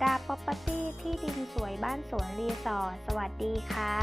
Property ที่ดินสวยบ้านสวนรีสอร์ทสวัสดีค่ะ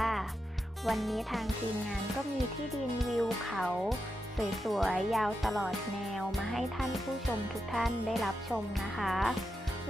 วันนี้ทางทีมงานก็มีที่ดินวิวเขา สวยๆ ยาวตลอดแนวมาให้ท่านผู้ชมทุกท่านได้รับชมนะคะ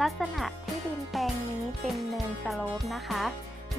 ลักษณะที่ดินแปลงนี้เป็นเนินสโลปนะคะ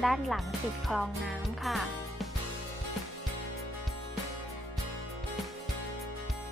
ด้านหลังติดคลองน้ำค่ะ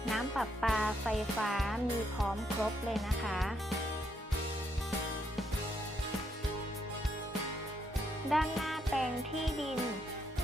น้ำประปาไฟฟ้ามีพร้อมครบเลยนะคะ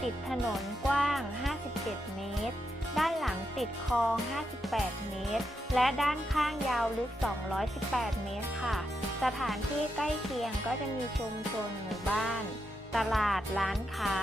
ติดถนนกว้าง 57 เมตร ด้านหลังติดคลอง 58 เมตร และด้านข้างยาวลึก 218 เมตรค่ะ สถานที่ใกล้เคียงก็จะมีชุมชนหมู่บ้าน ตลาดร้านค้า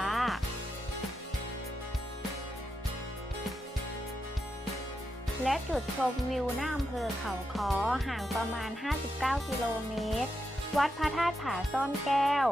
และจุดชมวิวหน้าอำเภอเขาคอห่างประมาณ 59 กิโลเมตร วัดพระธาตุผาซ่อนแก้ว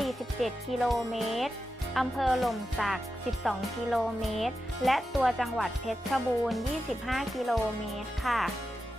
47 กิโลเมตร อำเภอหล่มสัก 12 กิโลเมตร และตัวจังหวัดเพชรบูรณ์ 25 กิโลเมตรค่ะ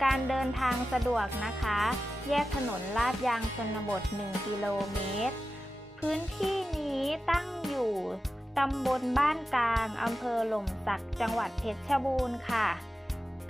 การเดินทางสะดวกนะคะ แยกถนนลาดยางชนบท 1 กิโลเมตร พื้นที่นี้ตั้งอยู่ตำบลบ้านกลาง อำเภอหล่มสัก จังหวัดเพชรบูรณ์ค่ะ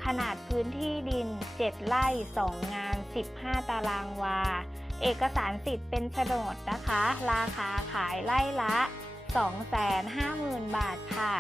ขนาดพื้นที่ดิน 7 ไร่ 2 งาน 15 ตารางวา เอกสารสิทธิ์เป็นโฉนดนะคะ ราคาขายไร่ละ 250,000 บาทค่ะ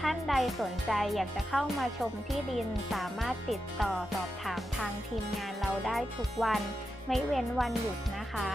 ท่านใดสนใจอยากจะเข้ามาชมที่ดินสามารถติดต่อสอบถามทางทีมงานเราได้ทุกวัน ไม่เว้นวันหยุดนะคะ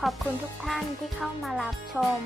ขอบคุณทุกท่านที่เข้ามารับชม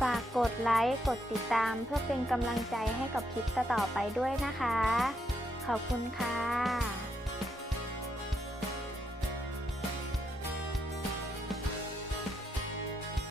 ฝากกดไลค์ กดติดตามเพื่อเป็นกำลังใจให้กับคลิปต่อๆไปด้วยนะคะ ขอบคุณค่ะ